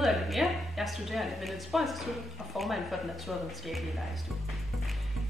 hedder Linnea. Jeg er studerende ved Niels Bohr Institut og formand for den naturvidenskabelige lejestue.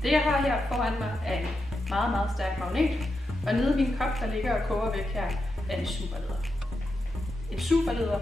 Det jeg har her foran mig er en meget, meget stærk magnet, og nede i min kop, der ligger og koger væk her, er en superleder. En superleder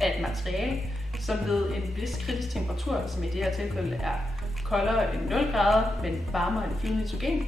er et materiale, som ved en vis kritisk temperatur, som i det her tilfælde er koldere end 0 grader, men varmere end flydende nitrogen,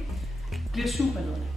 bliver superledende.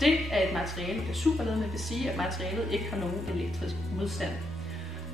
Det er et materiale, der superledende, vil sige, at materialet ikke har nogen elektrisk modstand.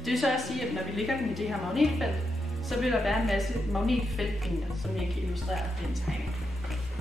Det vil så at sige, at når vi lægger den i det her magnetfelt, så vil der være en masse magnetfeltlinjer, som jeg kan illustrere den tegning,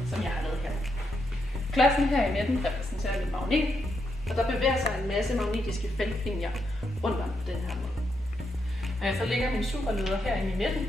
som jeg har lavet her. Klodsen her i midten repræsenterer en magnet, og der bevæger sig en masse magnetiske feltlinjer rundt om den her måde. Når jeg så lægger min superleder her i midten,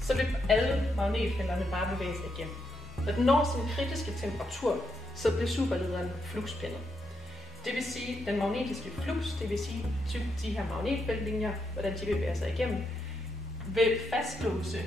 så vil alle magnetfelterne bare bevæge sig igennem. Når den når sin kritiske temperatur, så bliver superlederen fluxpindet. Det vil sige, den magnetiske flux, det vil sige typ de her magnetfeltlinjer, hvordan de bevæger sig igennem, vil fastlåse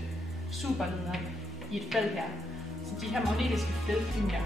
superlederen i et felt her. Så de her magnetiske feltlinjer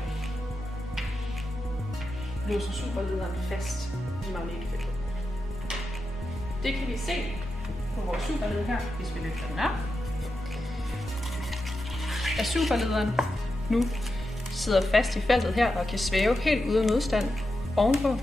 låser superlederen fast i magnetfeltet. Det kan vi se på vores superleder her, hvis vi løfter den op. At superlederen nu sidder fast i feltet her og kan svæve helt uden modstand ovenpå.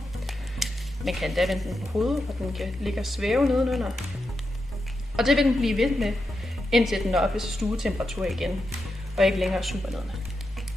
Man kan endda vende den på hovedet, og den kan ligge og svæve nedenunder. Og det vil den blive ved med, indtil den når op i stuetemperatur igen, og ikke længere superlederne.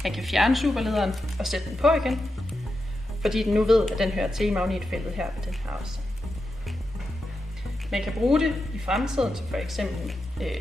Man kan fjerne superlederen og sætte den på igen, fordi den nu ved, at den hører til i magnetfeltet her ved den her også. Man kan bruge det i fremtiden til for eksempel øh,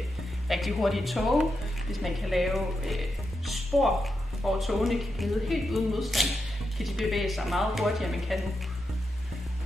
rigtig hurtige tog, hvis man kan lave øh, spor, hvor togene kan glide helt uden modstand, kan de bevæge sig meget hurtigere, end man kan nu.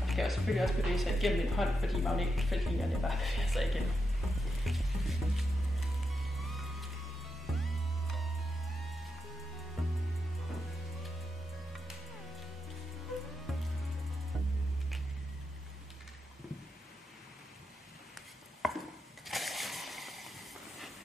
Og kan selvfølgelig også bevæge sig igennem en hånd, fordi magnetfeltlinjerne bare bevæger sig igennem.